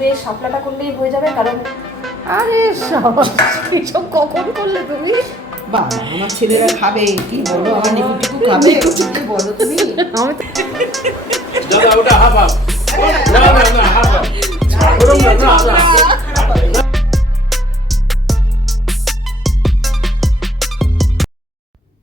ধুয়ে শাপলাটা করলেই হয়ে যাবে? কারণ আরে সব এসব কখন করলে তুমি? বাবা আমার ছেলেরা খাবে কি বলো? আমার নিকু টিকু খাবে। কি বলো তুমি? দাদা ওটা হাফ হাফ। না না না হাফ হাফ। ওরকম না না না।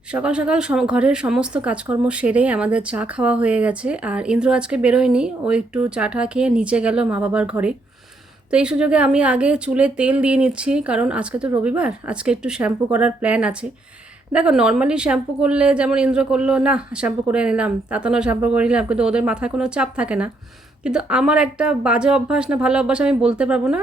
সকাল সকাল ঘরের সমস্ত কাজকর্ম সেরে আমাদের চা খাওয়া হয়ে গেছে। আর ইন্দ্র আজকে বেরোয়নি ও একটু চা টা খেয়ে নিচে গেল মা বাবার ঘরে। তো এই সুযোগে আমি আগে চুলে তেল দিয়ে নিচ্ছি, কারণ আজকে তো রবিবার, আজকে একটু শ্যাম্পু করার প্ল্যান আছে। দেখো নর্মালি শ্যাম্পু করলে যেমন ইন্দ্র করল, না, শ্যাম্পু করে নিলাম। তাতানো শ্যাম্পু করে নিলাম, কিন্তু ওদের মাথায় কোনো চাপ থাকে না। কিন্তু আমার একটা বাজে অভ্যাস না, ভালো অভ্যাস আমি বলতে পারব না,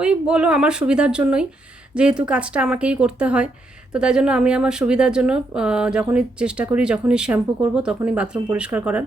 ওই বলো আমার সুবিধার জন্যই, যেহেতু কাজটা আমাকেই করতে হয়। তো তাই জন্য আমি আমার সুবিধার জন্য যখনই চেষ্টা করি, যখনই শ্যাম্পু করব, তখনই বাথরুম পরিষ্কার করার।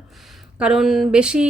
কারণ বেশি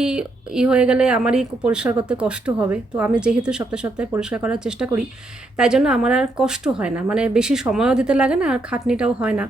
ই হয়ে গেলে আমারই পরিষ্কার করতে কষ্ট হবে। তো আমি যেহেতু সপ্তাহে সপ্তাহে পরিষ্কার করার চেষ্টা করি, তাই জন্য আমার আর কষ্ট হয় না। মানে বেশি সময়ও দিতে লাগে না আর খাটনিটাও হয় না।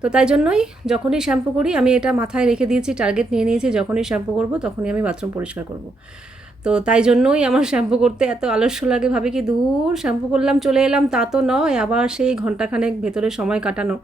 তো তাই জন্যই যখনই শ্যাম্পু করি, আমি এটা মাথায় রেখে দিয়েছি, টার্গেট নিয়ে নিয়েছি, যখনই শ্যাম্পু করব তখনই আমি বাথরুম পরিষ্কার করব। তো তাই জন্যই আমার শ্যাম্পু করতে এত আলস্য লাগে। ভাবি কি দূর, শ্যাম্পু করলাম, চলে এলাম, তা তো নয়, আবার সেই ঘন্টাখানেক ভেতরে সময় কাটানো।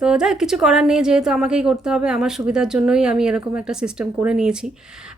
তো যাই কিছু করার নেই, যেহেতু আমাকেই করতে হবে, আমার সুবিধার জন্যই আমি এরকম একটা সিস্টেম করে নিয়েছি।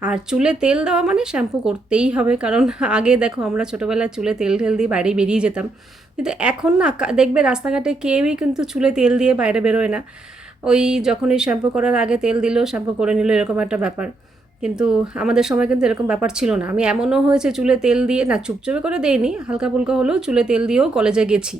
আর চুলে তেল দেওয়া মানে শ্যাম্পু করতেই হবে, কারণ আগে দেখো আমরা ছোটোবেলায় চুলে তেল টেল দিয়ে বাইরে বেরিয়ে যেতাম। কিন্তু এখন না দেখবে রাস্তাঘাটে কেউই কিন্তু চুলে তেল দিয়ে বাইরে বেরোয় না। ওই যখনই শ্যাম্পু করার আগে তেল দিল শ্যাম্পু করে নিল, এরকম একটা ব্যাপার। কিন্তু আমাদের সময় কিন্তু এরকম ব্যাপার ছিল না। আমি এমনও হয়েছে চুলে তেল দিয়ে, না চুপচুপে করে দেইনি হালকা ফুলকা হলেও চুলে তেল দিয়েও কলেজে গেছি।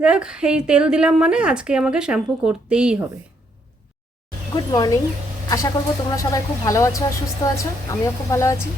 যাই হোক এই তেল দিলাম মানে আজকে আমাকে শ্যাম্পু করতেই হবে। গুড মর্নিং আশা করব তোমরা সবাই খুব ভালো আছো আর সুস্থ আছো। আমিও খুব ভালো আছি।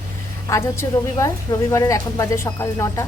আজ হচ্ছে রবিবার। রবিবারের এখন বাজে সকাল নটা।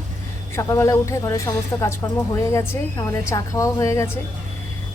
সকালবেলা উঠে ঘরের সমস্ত কাজকর্ম হয়ে গেছে। আমাদের চা খাওয়াও হয়ে গেছে।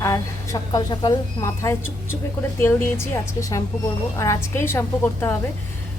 আর সকাল সকাল মাথায় চুপচুপে করে তেল দিয়েছি। আজকে শ্যাম্পু করব। আর আজকেই শ্যাম্পু করতে হবে।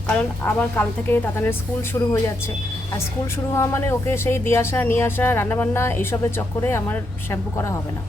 কারণ আবার কাল থেকে তাতানের স্কুল শুরু হয়ে যাচ্ছে। আর স্কুল শুরু হওয়া মানে ওকে সেই দিয়ে আসা, নিয়ে আসা, রান্নাবান্না, এইসবের চক্করে আমার শ্যাম্পু করা হবে না।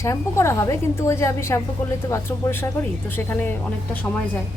শ্যাম্পু করা হবে কিন্তু ওই যে আমি শ্যাম্পু করলে তো বাথরুম পরিষ্কার করি, তো সেখানে অনেকটা সময় যায়।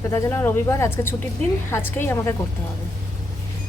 তো তার জন্য রবিবার, আজকে ছুটির দিন, আজকেই আমাকে করতে হবে।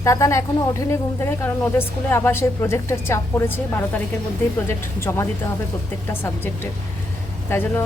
দাদান এখনও ওঠেনি ঘুম থেকে কারণ ওদের স্কুলে আবার সেই প্রজেক্টের চাপ পড়েছে। বারো তারিখের মধ্যেই প্রজেক্ট জমা দিতে হবে প্রত্যেকটা সাবজেক্টের তাই জন্য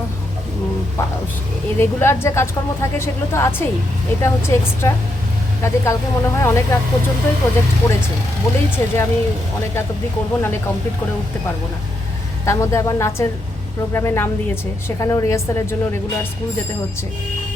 রেগুলার যে কাজকর্ম থাকে সেগুলো তো আছেই। এটা হচ্ছে এক্সট্রা কাজে কালকে মনে হয় অনেক রাত পর্যন্তই প্রজেক্ট করেছে। বলেইছে যে আমি অনেক রাত অবধি করব, নাহলে কমপ্লিট করে উঠতে পারব না। তার মধ্যে আবার নাচের প্রোগ্রামে নাম দিয়েছে। সেখানেও রিহার্সালের জন্য রেগুলার স্কুল যেতে হচ্ছে।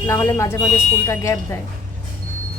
না হলে মাঝে মাঝে স্কুলটা গ্যাপ দেয়।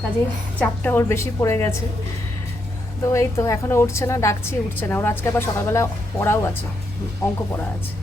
কাজে চাপটা ওর বেশি পড়ে গেছে। তো এই তো এখনও উঠছে না, ডাকছি, উঠছে না। ওর আজকে আবার সকালবেলা পড়াও আছে, অঙ্ক পড়া আছে।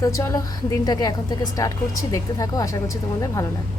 তো চলো, দিনটাকে এখন থেকে স্টার্ট করছি। দেখতে থাকো, আশা করছি তোমাদের ভালো লাগবে।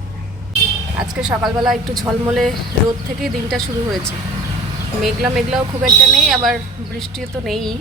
আজকে সকালবেলা একটু ঝলমলে রোদ থেকেই দিনটা শুরু হয়েছে। মেঘলা মেঘলাও খুব একটা নেই, আবার বৃষ্টিও তো নেই।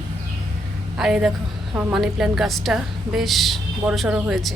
আর এই দেখো, আমার মানি প্ল্যান্ট গাছটা বেশ বড় সড়ো হয়েছে।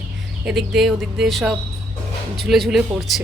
এদিক দিয়ে ওদিক দিয়ে সব ঝুলে ঝুলে পড়ছে।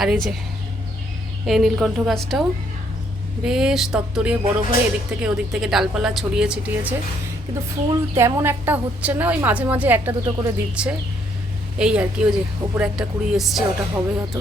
আর এই যে, এই নীলকণ্ঠ গাছটাও বেশ তত্তরিয়ে বড় হয়ে এদিক থেকে ওদিক থেকে ডালপালা ছড়িয়ে ছিটিয়েছে। কিন্তু ফুল তেমন একটা হচ্ছে না, ওই মাঝে মাঝে একটা দুটো করে দিচ্ছে। এই আর কি, ওই যে উপরে একটা কুড়ি এসছে, ওটা হবে হয়তো।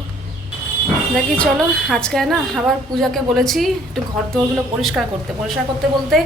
দেখি, চলো, আজকে না আবার পূজাকে বলেছি, একটু ঘর দোরগুলো পরিষ্কার করতে। পরিষ্কার করতে বলতে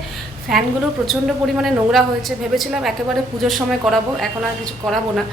ফ্যানগুলো প্রচণ্ড পরিমাণে নোংরা হয়েছে, ভেবেছিলাম একেবারে পুজোর সময় করাবো, এখন আর কিছু করাবো না।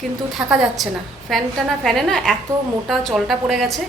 কিন্তু থাকা যাচ্ছে না। ফ্যানটা না, ফ্যানে না এত মোটা জলটা পড়ে গেছে,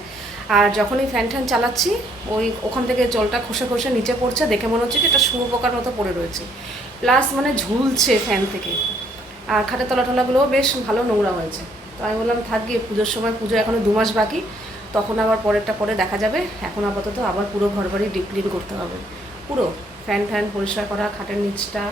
আর যখনই ফ্যান ট্যান চালাচ্ছি, ওই ওখান থেকে জলটা খসে খসে নিচে পড়ছে, দেখে মনে হচ্ছে কি এটা শুভ পোকার মতো পড়ে রয়েছে। প্লাস মানে ঝুলছে ফ্যান থেকে। আর খাটের তলা টলাগুলোও বেশ ভালো নোংরা হয়েছে। তো আমি বললাম, থাকি পুজোর সময় পুজো এখনও দু মাস বাকি, তখন আবার পরেরটা পরে দেখা যাবে। এখন আপাতত আবার পুরো ঘর বাড়ি ডিপ ক্লিন করতে হবে। পুরো ফ্যান ফ্যান পরিষ্কার করা, খাটের নিচটা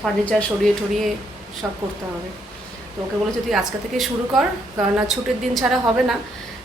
ফার্নিচার সরিয়ে টরিয়ে সব করতে হবে। তো ওকে বলেছে, তুই আজকে থেকে শুরু কর, কারণ আর ছুটির দিন ছাড়া হবে না।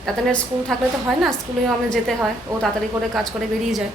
তাতানের স্কুল থাকলে তো হয় না স্কুলেও আমার যেতে হয়। ও তাড়াতাড়ি করে কাজ করে বেরিয়ে যায়।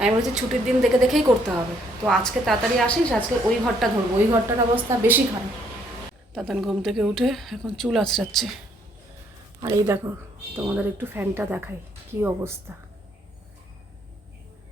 আমি বলছি ছুটির দিন দেখে দেখেই করতে হবে। তো আজকে তাড়াতাড়ি আসিস আজকে ওই ঘরটা ধরবো। ওই ঘরটার অবস্থা বেশি খারাপ। তাতান ঘুম থেকে উঠে এখন চুল আঁচড়াচ্ছে আর এই দেখো তোমাদের একটু ফ্যানটা দেখাই কি অবস্থা।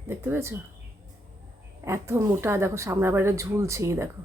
দেখতে পেয়েছ? এত মোটা দেখো সামনের বাইরে ঝুলছে এই দেখো।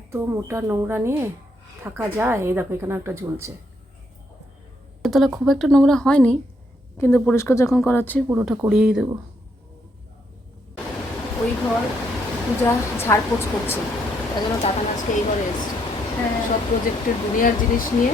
এত মোটা নোংরা নিয়ে থাকা যায় এই দেখো এখানে একটা ঝুলছে। তাহলে খুব একটা নোংরা হয়নি। কিন্তু পরিষ্কার যখন করাচ্ছি পুরোটা করিয়েই দেবো। ওই ঘর পূজা ঝাড়পোছ করছে। তাই জন্য টাকা আজকে এই ঘরে এসছে। সব প্রজেক্টের দুনিয়ার জিনিস নিয়ে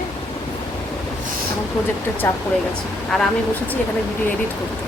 এখন প্রজেক্টের চাপ পড়ে গেছে। আর আমি বসেছি এখানে ভিডিও এডিট করতে।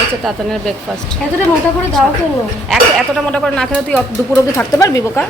হচ্ছে তাতানের ব্রেকফাস্ট এতটা মোটা করে দাও কেন? এক এতটা মোটা করে না খেলে তুই দুপুর অবধি থাকতে পারবি বোকা?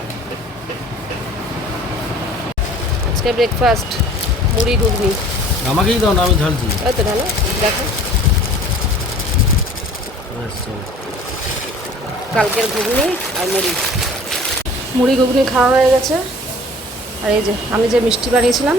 আজকে ব্রেকফাস্ট মুড়ি ঘুগনি। আমাকেই দাও না আমি ঝালছি ওই তো ভালো দেখো। কালকের ঘুগনি আর মুড়ি। মুড়ি ঘুগনি খাওয়া হয়ে গেছে। আর এই যে আমি যে মিষ্টি বানিয়েছিলাম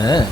হ্যাঁ।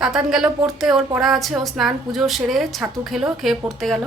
তাতান গেল পড়তে ওর পড়া আছে ও স্নান পুজো সেরে ছাতু খেলো খেয়ে পড়তে গেল।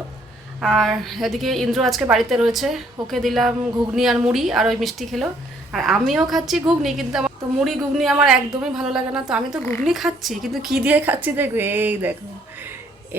আর এদিকে ইন্দ্র আজকে বাড়িতে রয়েছে। ওকে দিলাম ঘুগনি আর মুড়ি আর ওই মিষ্টি খেলো। আর আমিও খাচ্ছি ঘুগনি, কিন্তু আমার তো মুড়ি, ঘুগনি আমার একদমই ভালো লাগে না। তো আমি তো ঘুগনি খাচ্ছি, কিন্তু কী দিয়ে খাচ্ছি দেখো, এই দেখো।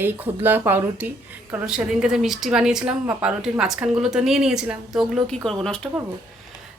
এই খোদলা পাউরুটি। কারণ সেদিনকে যে মিষ্টি বানিয়েছিলাম, বা পাউরুটির মাঝখানগুলো তো নিয়ে নিয়েছিলাম, তো ওগুলো কী করব, নষ্ট করব?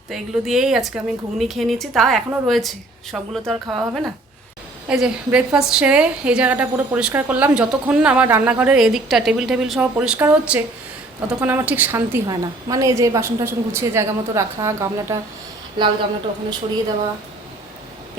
তো এগুলো দিয়েই আজকে আমি ঘুগনি খেয়ে নিয়েছি, তা এখনও রয়েছে। সবগুলো তো আর খাওয়া হবে না। এই যে ব্রেকফাস্ট সেরে এই জায়গাটা পুরো পরিষ্কার করলাম। যতক্ষণ না আমার রান্নাঘরের এদিকটা টেবিল টেবিল সব পরিষ্কার হচ্ছে, ততক্ষণ আমার ঠিক শান্তি হয় না। মানে এই যে বাসন টাসন গুছিয়ে জায়গা মতো রাখা, গামলাটা, লাল গামলাটা ওখানে সরিয়ে দেওয়া।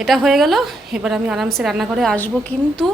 এটা হয়ে গেল। এবার আমি আরামসে রান্নাঘরে আসব, কিন্তু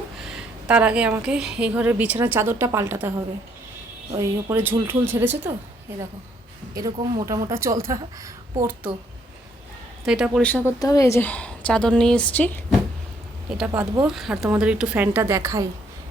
তার আগে আমাকে এই ঘরের বিছানার চাদরটা পাল্টাতে হবে। ওই উপরে ঝুলঠুল ছেড়েছে তো? এই দেখো, এরকম মোটা মোটা চলতা পড়তো। তো এটা পরিষ্কার করতে হবে। এই যে চাদর নিয়ে এসেছি। এটা পাতবো। আর তোমাদের একটু ফ্যানটা দেখাই।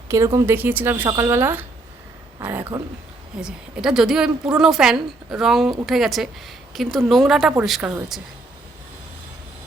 কীরকম দেখিয়েছিলাম সকালবেলা। আর এখন, এই যে, এটা যদিও আমি পুরনো ফ্যান, রং উঠে গেছে, কিন্তু নোংরাটা পরিষ্কার হয়েছে।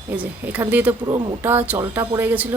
এই যে, এখান দিয়ে তো পুরো মোটা চলটা পড়ে গেছিল।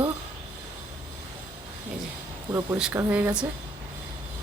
এই যে, পুরো পরিষ্কার হয়ে গেছে।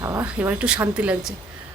আবার এবার একটু শান্তি লাগছে।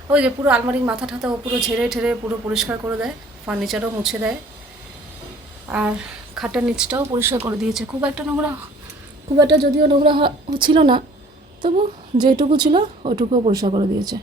ওই যে, পুরো আলমারির মাথা টাথা ও পুরো ঝেড়ে ঠেড়ে পুরো পরিষ্কার করে দেয়। ফার্নিচারও মুছে দেয়। আর খাটের নিচটাও পরিষ্কার করে দিয়েছে। খুব একটা নোংরা খুব একটা যদিও নোংরা ছিল না, তবু যেটুকু ছিল ওটুকুও পরিষ্কার করে দিয়েছে।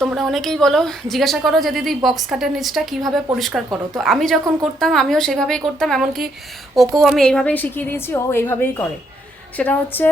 তোমরা অনেকেই বলো, জিজ্ঞাসা করো যে দিদি বক্স কাটের নিচটা কীভাবে পরিষ্কার করো? তো আমি যখন করতাম, আমিও সেভাবেই করতাম, এমনকি ওকেও আমি এইভাবেই শিখিয়ে দিয়েছি, ও এইভাবেই করে। সেটা হচ্ছে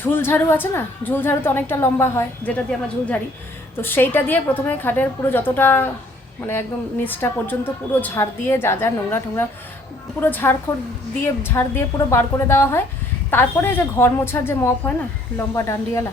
ঝুল ঝাড়ু আছে না? ঝুল ঝাড়ু তো অনেকটা লম্বা হয়, যেটা দিয়ে আমরা ঝুল ঝাড়ি। তো সেইটা দিয়ে প্রথমে খাটের পুরো যতটা মানে একদম নিচটা পর্যন্ত পুরো ঝাড় দিয়ে যা যা নোংরা টোংরা পুরো ঝাড়খড় দিয়ে, ঝাড় দিয়ে পুরো বার করে দেওয়া হয়। তারপরে যে ঘর মোছার যে মপ হয় না, লম্বা ডান্ডিয়ালা,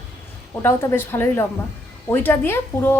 ওটাও তো বেশ ভালোই লম্বা। ওইটা দিয়ে পুরো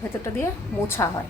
ভেতরটা দিয়ে মোছা হয়।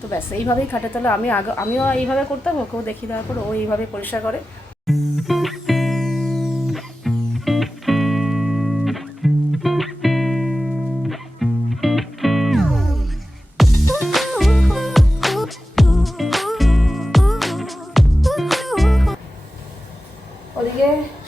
তো ব্যাস, এইভাবেই খাটে। তাহলে আমি আগে, আমিও এইভাবে করতাম, ওকেও দেখিয়ে দেওয়ার পর ও এইভাবে পরিষ্কার করে।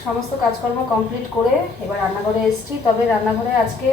সমস্ত কাজকর্ম কমপ্লিট করে এবার রান্নাঘরে এসেছি। তবে রান্নাঘরে আজকে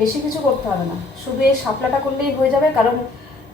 বেশি কিছু করতে হবে না। শুধু এই শাপলাটা করলেই হয়ে যাবে, কারণ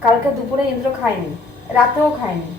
কালকে দুপুরে ইন্দ্র খায়নি, রাতেও খায়নি।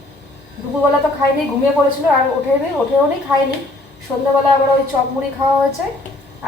দুপুরবেলা তো খায়নি, ঘুমিয়ে পড়েছিল, আর ওঠেনি ওঠেও নি খায়নি। সন্ধ্যাবেলা আবার ওই চপ মুড়ি খাওয়া হয়েছে,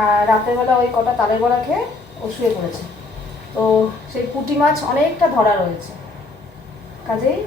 আর রাতের বেলা ওই কটা তালের বড়া খেয়ে ও শুয়ে পড়েছে। তো সেই পুঁটি মাছ অনেকটা ধরা রয়েছে। কাজেই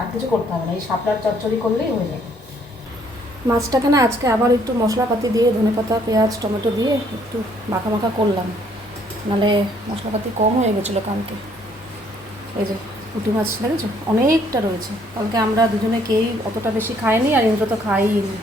আর কিছু করতে হবে না, এই শাপলার চচ্চড়ি করলেই হয়ে যাবে। মাছটাকে না আজকে আবার একটু মশলাপাতি দিয়ে, ধনেপাতা, পেঁয়াজ, টমেটো দিয়ে একটু মাখা মাখা করলাম। নাহলে মশলাপাতি কম হয়ে গেছিল কালকে। এই যে পুঁটি মাছ দেখেছ? অনেকটা রয়েছে। কালকে আমরা দুজনে কেই অতটা বেশি খাইনি আর ইন্দ্র তো খাইনি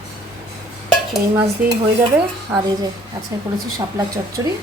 এই মাছ দিয়েই হয়ে যাবে। আর এই যে আজকে করেছি শাপলার চচ্চড়ি।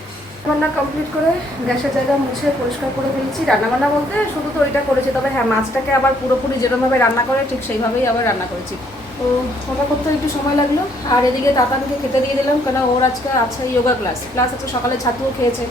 রান্না কমপ্লিট করে গ্যাসের জায়গা মুছে পরিষ্কার করে ফেলেছি। রান্নাবান্না বলতে শুধু তো ওইটা করেছি, তবে হ্যাঁ মাছটাকে আবার পুরোপুরি যেরকমভাবে রান্না করে, ঠিক সেইভাবেই আবার রান্না করেছি। তো ওটা করতে একটু সময় লাগল আর এদিকে তাতানকে খেতে দিয়ে দিলাম কেন ওর আজকে আছে যোগা ক্লাস ক্লাস আছে সকালে ছাতুও খেয়েছে।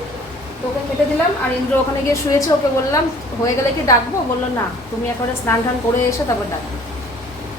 তো ওকে খেতে দিলাম আর ইন্দ্র ওখানে গিয়ে শুয়েছে ওকে বললাম হয়ে গেলে কি ডাকবো? বলল না তুমি একেবারে স্নান টান করে এসে তারপর ডাকবো।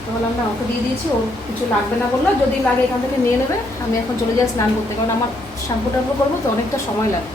তো বললাম না ওকে দিয়ে দিয়েছি ও কিছু লাগবে না বলল যদি লাগে এখান থেকে নিয়ে নেবে আমি এখন চলে যাই স্নান করতে কারণ আমার শ্যাম্পু ট্যাম্পু করব তো অনেকটা সময় লাগবে।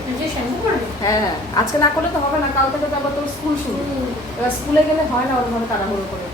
হ্যাঁ হ্যাঁ আজকে না করলে তো হবে না কাল থেকে তো আবার তোর স্কুল শুরু। এবার স্কুলে গেলে হয় না ওরকমভাবে তাড়াহুড়ো করে।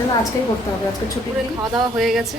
জন্য আজকেই করতে হবে আজকে ছুটি খাওয়া দাওয়া হয়ে গেছে।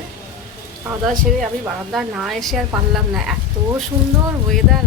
খাওয়া দাওয়া সেরে আমি বারান্দায় না এসে আর পারলাম না। এত সুন্দর ওয়েদার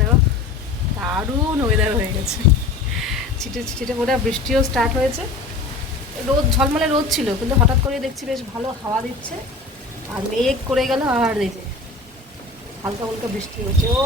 দারুণ ওয়েদার হয়ে গেছে। ছিটে ছিটে বোধহয় বৃষ্টিও স্টার্ট হয়েছে। রোদ ঝলমলে রোদ ছিল কিন্তু হঠাৎ করে দেখছি বেশ ভালো হাওয়া দিচ্ছে। আর মেঘ করে গেল আর দেখে হালকা হালকা বৃষ্টি হচ্ছে। ও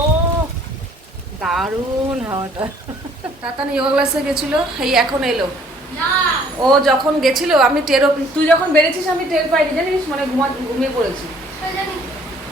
দারুণ হাওয়াটা। তাতান যোগা ক্লাসে গেছিল এই এখন এলো। ও যখন গেছিল আমি টেরও তুই যখন বেড়েছিস আমি টের পাইনি জানিস? মানে ঘুমা ঘুমিয়ে পড়েছি।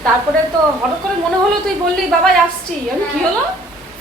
তারপরে তো হঠাৎ করে মনে হলো তুই বললি বাবাই আসছি। আমি কি হলো?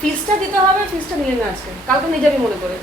ফিজটা দিতে হবে ফিজটা নিয়ে না আজকে। কালকে নিয়ে যাবি মনে করে।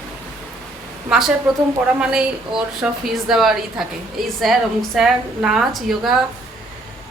মাসের প্রথম পড়া মানেই ওর সব ফিজ দেওয়ারই থাকে। এই স্যার অমুক স্যার নাচ যোগা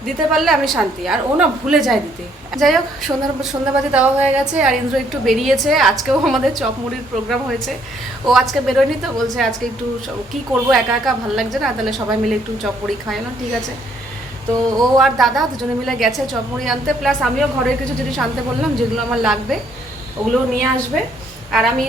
দিতে পারলে আমি শান্তি, আর ও না ভুলে যায় দিতে। যাই হোক সন্ধ্যার সন্ধ্যাবাতি দেওয়া হয়ে গেছে, আর ইন্দ্র একটু বেরিয়েছে, আজকেও আমাদের চপ মুড়ির প্রোগ্রাম হয়েছে। ও আজকে বেরোয়নি তো, বলছে আজকে একটু কি করব, একা একা ভালো লাগছে না, তাহলে সবাই মিলে একটু চপ মুড়ি খায় না, ঠিক আছে? তো ও আর দাদা দুজনে মিলে গেছে চপ মুড়ি আনতে, প্লাস আমিও ঘরের কিছু জিনিস আনতে বললাম, যেগুলো আমার লাগবে ওগুলোও নিয়ে আসবে। আর আমি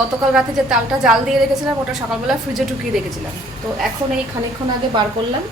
গতকাল রাতে যে তালটা জাল দিয়ে রেখেছিলাম, ওটা সকালবেলা ফ্রিজে ঢুকিয়ে রেখেছিলাম। তো এখন এই খানিকক্ষণ আগে বার করলাম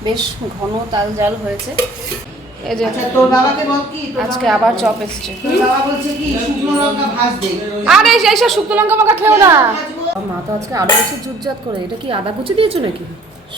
বেশ ঘন তাল জাল হয়েছে এই যে আচ্ছা আজকে আবার চপ এসছে আরে এই সব শুকনো লঙ্কা মাখা খেও না মা তো আজকে আলু বেশি জুটজাত করে এটা কি আদা কুচি দিয়েছ নাকি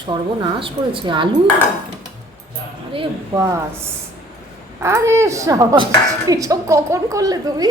সর্বনাশ করেছে আলু আরে বাস আরে এসব কখন করলে তুমি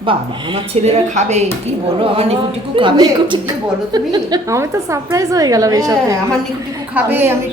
বাবা আমার ছেলেরা খাবে কি বলো? আমার নিকুটিকু খাবে? কি বলো তুমি? আমি তো সারপ্রাইজ হয়ে গেলাম এই সাথে হ্যাঁ, আমার নিকুটিকু খাবে আমি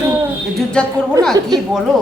জুজ্জাত করব না কি বলো?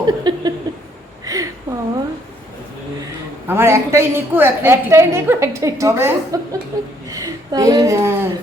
আমার একটাই নিকু একটাই একটাই টিকু। একটাই। তবে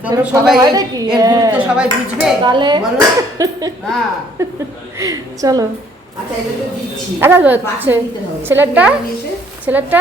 তবে সবাই এর গুরুত্ব হ্যাঁ। সবাই বুঝবে তাহলে? বলো? হ্যাঁ। চলো। আচ্ছা এটা তো দিচ্ছি আচ্ছা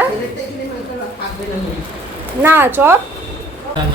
পাঠিয়ে দিতে না চপ?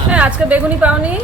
হ্যাঁ আজকে বেগুনি পাওনি।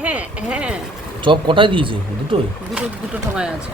হ্যাঁ হ্যাঁ। চপ কটায় দিয়েছে? দুটোই? দুটো দুটো ঠোঙায় আছে।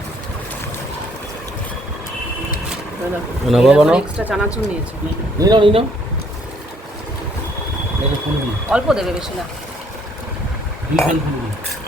না বাবা না এক্সট্রা চানাচুর নিয়েছে। নিয়ে নাও নিয়ে নাও। অল্প দেবে বেশি না।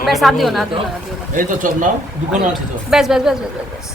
ব্যাস আর দিও না দিও না। এই তো চপ নাও দুখানে আছে চপ। ব্যাস ব্যাস ব্যাস ব্যাস ব্যাস,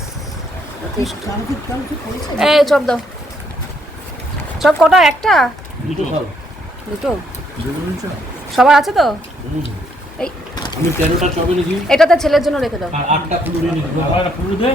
এই চপ দাও। চপ কটা? একটা? দুটো সবার আছে তো? এই আমি তেরোটা চপ এনেছি। এটাতে ছেলের জন্য রেখে দাও। আর আটটা ফুলুরি নিয়েছি বাবা একটা ফুলুরি দে।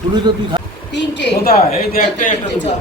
ফুলুরি তো তুই তিনটে। কোথায়? এই যে একটা একটা চপ।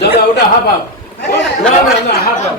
দাদা ওটা হাফ হাফ। না না না হাফ হাফ।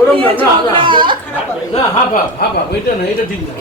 ওরম না না না না হাফ হাফ হাফ হাফ এটা না এটা ঠিক না।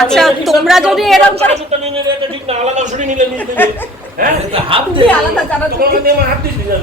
আচ্ছা তোমরা যদি এরকম করে নিয়ে নিলে এটা ঠিক না আলাদা নিলে নিয়ে নিলে হ্যাঁ হাফ তুমি আলাদা চানাচুর তোমাকে দিয়ে হাত দিস না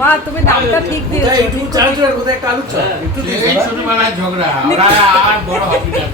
মা তুমি দামটা ঠিক দিয়েছ। একটু চানাচুর আর কোথায় একটা আলু চপ একটু এই ছোটবেলায় ঝগড়া ওরা আর বড় হবি না।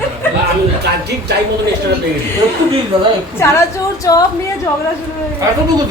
আমি ঠিক চাই মতন এক্সট্রা পেয়ে গেছি একটু দিস দাদা চানাচুর চপ নিয়ে ঝগড়া শুরু হয়ে। এতটুকু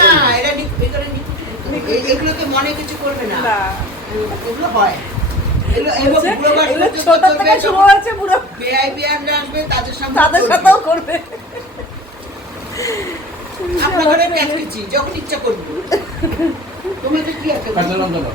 না এরা এগুলোকে মনে কিছু করবে। এগুলো হয়। ছোট থেকে শুরু যখন হয়েছে পুরো বেআই আসবে তাদের সামনে তাদের সাথেও করবে। আমরা ঘরে ক্যাচ যখন ইচ্ছা করব। তোমাদের কি আছে? কাঁচা লঙ্কা দাও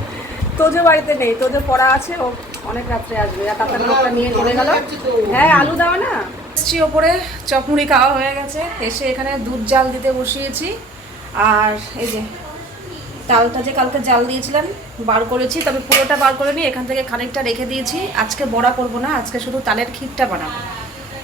তোজো বাড়িতে নেই তোজো পড়া আছে ও অনেক রাত্রে আসবে। আর তারপরে লোকটা নিয়ে চলে গেল। হ্যাঁ আলু দাও না। এসছি ওপরে চপমুড়ি খাওয়া হয়ে গেছে। এসে এখানে দুধ জাল দিতে বসিয়েছি। আর এই যে তালটা যে কালকে জাল দিয়েছিলাম, বার করেছি, তবে পুরোটা বার করে নিয়ে এখান থেকে খানিকটা রেখে দিয়েছি। আজকে বড়া করব না, আজকে শুধু তালের ক্ষীরটা বানাবো।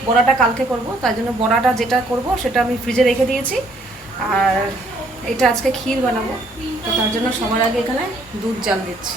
বড়াটা কালকে করব, তাই জন্য বড়াটা যেটা করব, সেটা আমি ফ্রিজে রেখে দিয়েছি। আর এটা আজকে ক্ষীর বানাবো, তো তার জন্য সবার আগে এখানে দুধ জাল দিচ্ছি।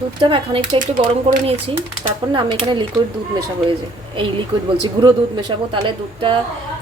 দুধটা না খানিকটা একটু গরম করে নিয়েছি। তারপর না আমি এখানে লিকুইড দুধ মেশাবো, এই যে, এই লিকুইড বলছি, গুঁড়ো দুধ মেশাবো, তাহলে দুধটা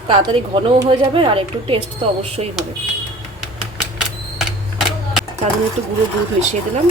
তাড়াতাড়ি ঘনও হয়ে যাবে আর একটু টেস্ট তো অবশ্যই হবে। তার জন্য একটু গুঁড়ো দুধ মিশিয়ে দিলাম।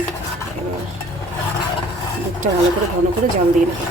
দুধটা ভালো করে ঘন করে জাল দিয়ে নেব।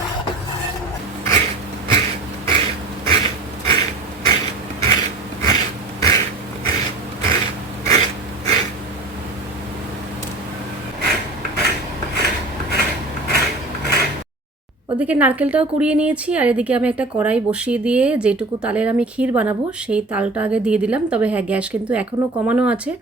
ওদিকে নারকেলটাও কুড়িয়ে নিয়েছি, আর এদিকে আমি একটা কড়াই বসিয়ে দিয়ে যেটুকু তালের আমি ক্ষীর বানাবো, সেই তালটা আগে দিয়ে দিলাম। তবে হ্যাঁ গ্যাস কিন্তু এখনও কমানো আছে।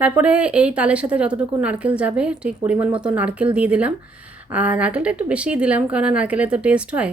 তারপরে এই তালের সাথে যতটুকু নারকেল যাবে, ঠিক পরিমাণ মতো নারকেল দিয়ে দিলাম। আর নারকেলটা একটু বেশিই দিলাম কারণ নারকেলে তো টেস্ট হয়।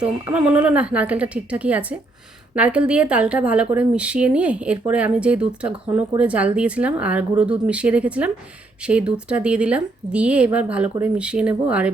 তো আমার মনে হলো না, নারকেলটা ঠিকঠাকই আছে। নারকেল দিয়ে তালটা ভালো করে মিশিয়ে নিয়ে এরপরে আমি যেই দুধটা ঘন করে জাল দিয়েছিলাম আর গুঁড়ো দুধ মিশিয়ে রেখেছিলাম, সেই দুধটা দিয়ে দিলাম। দিয়ে এবার ভালো করে মিশিয়ে নেব আর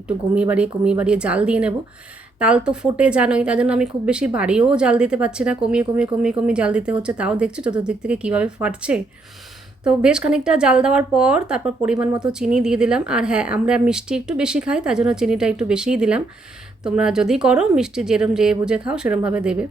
একটু কমিয়ে বাড়িয়ে কমিয়ে বাড়িয়ে জাল দিয়ে নেব। তাল তো ফোটে জানোই, তার জন্য আমি খুব বেশি বাড়িয়েও জাল দিতে পারছি না। কমিয়ে কমিয়ে কমিয়ে কমিয়ে জাল দিতে হচ্ছে, তাও দেখছি চতুর্দিক থেকে কীভাবে ফাটছে। তো বেশ খানিকটা জাল দেওয়ার পর তারপর পরিমাণ মতো চিনি দিয়ে দিলাম। আর হ্যাঁ আমরা মিষ্টি একটু বেশি খাই, তার জন্য চিনিটা একটু বেশিই দিলাম। তোমরা যদি করো, মিষ্টি যেরম যে বুঝে খাও, সেরমভাবে দেবে।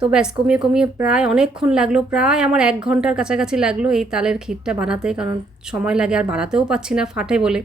তো ব্যাস কমিয়ে কমিয়ে প্রায় অনেকক্ষণ লাগল প্রায় আমার এক ঘণ্টার কাছাকাছি লাগল এই তালের ক্ষীরটা বানাতে কারণ সময় লাগে আর বানাতেও পাচ্ছি না ফাটে বলে।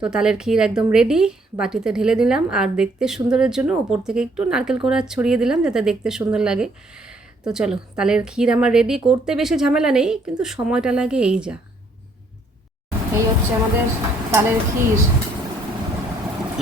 তো তালের ক্ষীর একদম রেডি বাটিতে ঢেলে দিলাম আর দেখতে সুন্দরের জন্য ওপর থেকে একটু নারকেল কোড়া ছড়িয়ে দিলাম যাতে দেখতে সুন্দর লাগে। তো চলো তালের ক্ষীর আমার রেডি করতে বেশি ঝামেলা নেই কিন্তু সময়টা লাগে এই যা। এই হচ্ছে আমাদের তালের ক্ষীর।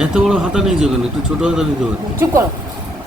এত বড় হাতা নেই যখন একটু ছোট হাতা নিতে পারে চুপ করো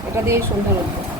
এটা দিয়ে সুন্দর হচ্ছে।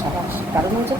সাবাস কারণ হচ্ছে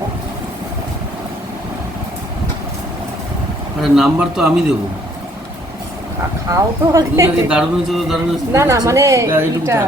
আরে নাম্বার তো আমি দেবো। খাও তো। দারুণ হয়েছে তো দারুণ হয়েছে। না না মানে এটা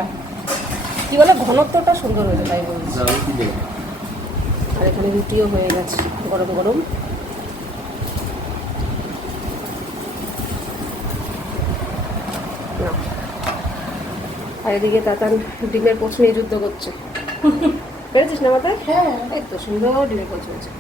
কি বলে ঘনত্বটা সুন্দর হয়েছে তাই বলছি। আর এখানে রুটিও হয়ে গেছে গরম গরম। আর এদিকে তাতান ডিমের নিয়ে যুদ্ধ করছে। পেরেছিস না মাথায়? হ্যাঁ। এই তো সুন্দর ডিমের পোচ হয়েছে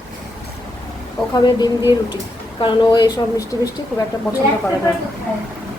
ও খাবে ডিম দিয়ে রুটি কারণ ও এইসব মিষ্টি মিষ্টি খুব একটা পছন্দ করে না।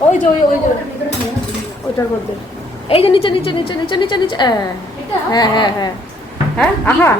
ওই যে ওই ওই যে ওইটার মধ্যে। এই যে নিচে নিচে নিচে নিচে নিচে নিচে হ্যাঁ। হ্যাঁ হ্যাঁ হ্যাঁ। হ্যাঁ আহা।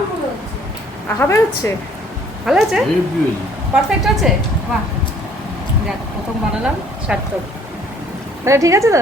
আহা বেরোচ্ছে। ভালো আছে? পারফেক্ট আছে? বাহ। দেখ প্রথম বানালাম সার্থক। তাহলে ঠিক আছে তো?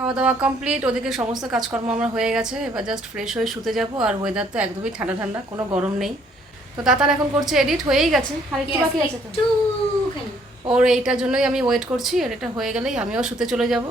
খাওয়া দাওয়া কমপ্লিট ওদিকে সমস্ত কাজকর্ম আমার হয়ে গেছে। এবার জাস্ট ফ্রেশ হয়ে শুতে যাব আর ওয়েদার তো একদমই ঠান্ডা ঠান্ডা কোনো গরম নেই। তো তাতান এখন করছে এডিট হয়েই গেছে। আর একটু বাকি আছে তো? ওর এইটার জন্যই আমি ওয়েট করছি আর এটা হয়ে গেলেই আমিও শুতে চলে যাব।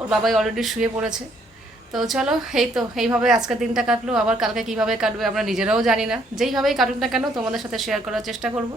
ওর বাবাই অলরেডি শুয়ে পড়েছে। তো চলো এই তো এইভাবে আজকের দিনটা কাটলো। আবার কালকে কীভাবে কাটবে আমরা নিজেরাও জানি না। যেইভাবেই কাটুক না কেন তোমাদের সাথে শেয়ার করার চেষ্টা করব।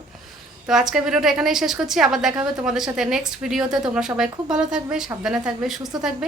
তো আজকের ভিডিওটা এখানেই শেষ করছি। আবার দেখা হবে তোমাদের সাথে নেক্সট ভিডিওতে তোমরা সবাই খুব ভালো থাকবে সাবধানে থাকবে সুস্থ থাকবে।